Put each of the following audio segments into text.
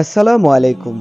আসসালামু আলাইকুম।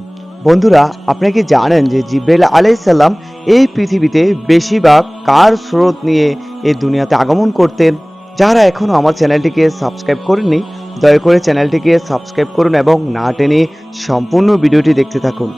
বন্ধুরা আপনি কি জানেন যে জিব্রাইল আলাইসাল্লাম এই পৃথিবীতে বেশিরভাগ কার স্রোত নিয়ে এই দুনিয়াতে আগমন করতেন? যারা এখনও আমার চ্যানেলটিকে সাবস্ক্রাইব করেননি, দয়া করে চ্যানেলটিকে সাবস্ক্রাইব করুন এবং না টেনে সম্পূর্ণ ভিডিওটি দেখতে থাকুন।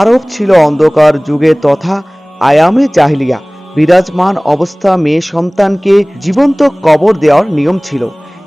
আরব ছিল অন্ধকার যুগে তথা আয়ামে জাহিলিয়া বিরাজমান অবস্থা মেয়ে সন্তানকে জীবন্ত কবর দেওয়ার নিয়ম ছিল।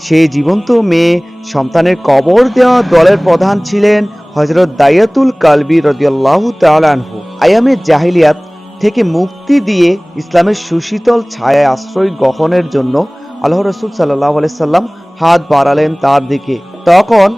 সেই জীবন্ত মেয়ে সন্তানের কবর দেওয়া দলের প্রধান ছিলেন হজরত দায়াতুল কালবি রদিয়াল্লাহু তালানহু আয়ামে জাহিলিয়াত থেকে মুক্তি দিয়ে ইসলামের সুশীতল ছায়ায় আশ্রয় গ্রহণের জন্য আল্লাহ রসুল সাল্লাহ সাল্লাম হাত বাড়ালেন তার দিকে। তখন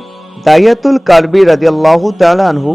দায়াতুল কালবি রদিয়াল্লাহু তালানহু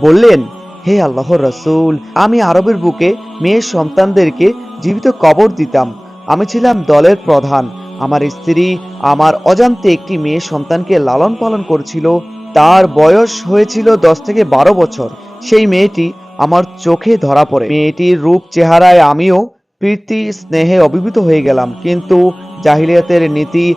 বললেন, হে আল্লাহ রসুল, আমি আরবের বুকে মেয়ে সন্তানদেরকে জীবিত কবর দিতাম। আমি ছিলাম দলের প্রধান। আমার স্ত্রী আমার অজান্তে একটি মেয়ে সন্তানকে লালন পালন করছিল। তার বয়স হয়েছিল দশ থেকে বারো বছর। সেই মেয়েটি আমার চোখে ধরা পড়ে। মেয়েটির রূপ চেহারায় আমিও প্রীতি স্নেহে অভিভূত হয়ে গেলাম। কিন্তু জাহিলিয়াতের নীতি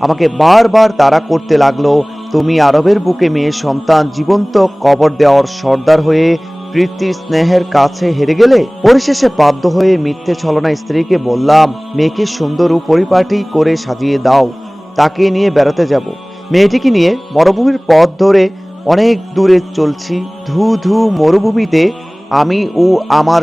আমাকে বারবার তাড়া করতে লাগল। তুমি আরবের বুকে মেয়ে সন্তান জীবন্ত কবর দেওয়ার সর্দার হয়ে প্রীতি স্নেহের কাছে হেরে গেলে? পরিশেষে বাধ্য হয়ে মিথ্যে ছলনা স্ত্রীকে বললাম, মেয়েকে সুন্দর ও পরিপাটি করে সাজিয়ে দাও। তাকে নিয়ে বেড়াতে যাব। মেয়েটিকে নিয়ে মরুভূমির পথ ধরে অনেক দূরে চলছি ধু ধু মরুভূমিতে আমি ও আমার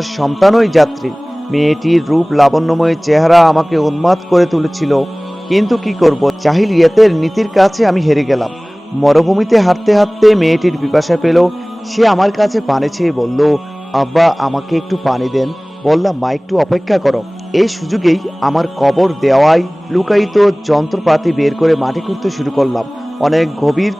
সন্তানই যাত্রী। মেয়েটির রূপ লাবণ্যময় চেহারা আমাকে উন্মাদ করে তুলেছিল। কিন্তু কি করব? চাহিলিয়াতের নীতির কাছে আমি হেরে গেলাম। মরুভূমিতে হাঁটতে হাঁটতে মেয়েটির পিপাসা পেল। সে আমার কাছে পানি চেয়ে বলল, আব্বা, আমাকে একটু পানি দেন। বললাম, মা, একটু অপেক্ষা করো। এই সুযোগেই আমার কবর দেওয়ায় লুকায়িত যন্ত্রপাতি বের করে মাটি খুঁড়তে শুরু করলাম। অনেক গভীর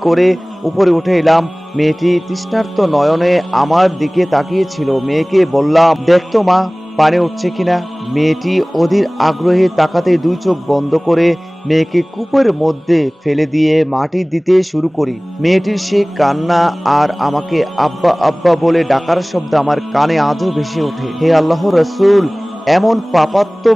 করে উপরে উঠে এলাম। মেয়েটি তৃষ্ণার্ত নয়নে আমার দিকে তাকিয়েছিল। মেয়েকে বললাম দেখতো মা, পানি উঠছে কিনা? মেয়েটি অধীর আগ্রহে তাকাতে দুই চোখ বন্ধ করে মেয়েকে কূপের মধ্যে ফেলে দিয়ে মাটি দিতে শুরু করি। মেয়েটির সে কান্না আর আমাকে আব্বা আব্বা বলে ডাকার শব্দ আমার কানে আজও ভেসে ওঠে। হে আল্লাহ রসুল এমন পাপাত্ম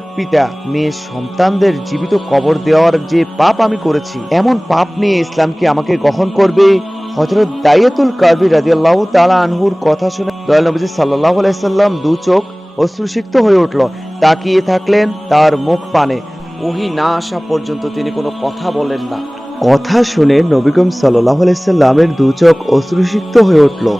পিতা মেয়ে সন্তানদের জীবিত কবর দেওয়ার যে পাপ আমি করেছি এমন পাপ নিয়ে ইসলামকে আমাকে গ্রহণ করবে? হজরত দাইয়াতুল কাবি রাদিয়াল্লাহু তাআলা আনহুর কথা শুনে দয়াল নবী সাল্লাল্লাহু আলাইহি সাল্লাম দু চোখ অশ্রুসিক্ত হয়ে উঠল। তাকিয়ে থাকলেন তার মুখ পানে। ওহি না আসা পর্যন্ত তিনি কোনো কথা বলেন না। কথা শুনে নবীগম সাল্লাহ আলাইসাল্লামের দু চোখ অশ্রুসিক্ত হয়ে উঠল।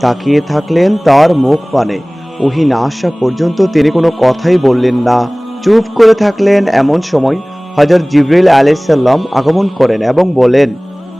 তাকিয়ে থাকলেন তার মুখ পানে। ওহি না আসা পর্যন্ত তিনি কোনো কথাই বললেন না। চুপ করে থাকলেন এমন সময় হজরত জিব্রাইল আলাইসাল্লাম আগমন করেন এবং বলেন,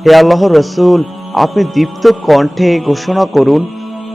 হে আল্লাহ রসুল, আপনি দীপ্ত কণ্ঠে ঘোষণা করুন,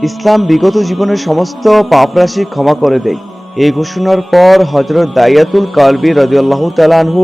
ইসলাম বিগত জীবনের সমস্ত পাপরাশি ক্ষমা করে দেয়। এই ঘোষণার পর হজরত দাইয়াতুল কালবি রদিয়াল্লাহ তালানহু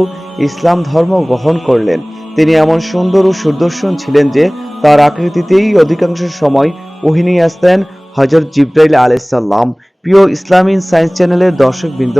ইসলাম ধর্ম গ্রহণ করলেন। তিনি এমন সুন্দর ও সুদর্শন ছিলেন যে তার আকৃতিতেই অধিকাংশ সময় ওহিনী আসতেন হজরত জিব্রাইল আলাইসাল্লাম প্রিয় ইসলামী সায়েন্স চ্যানেলের দর্শকবৃন্দ,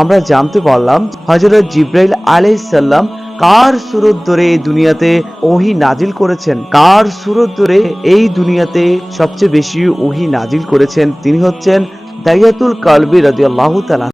আমরা জানতে পারলাম হজরত জিব্রাইল আলাইসাল্লাম কার সুরত ধরে এই দুনিয়াতে ওহি নাজিল করেছেন? কার সুরত ধরে এই দুনিয়াতে সবচেয়ে বেশি ওহি নাজিল করেছেন? তিনি হচ্ছেন দাইয়াতুল কালবি রাজিয়াল্লাহ তাআলা।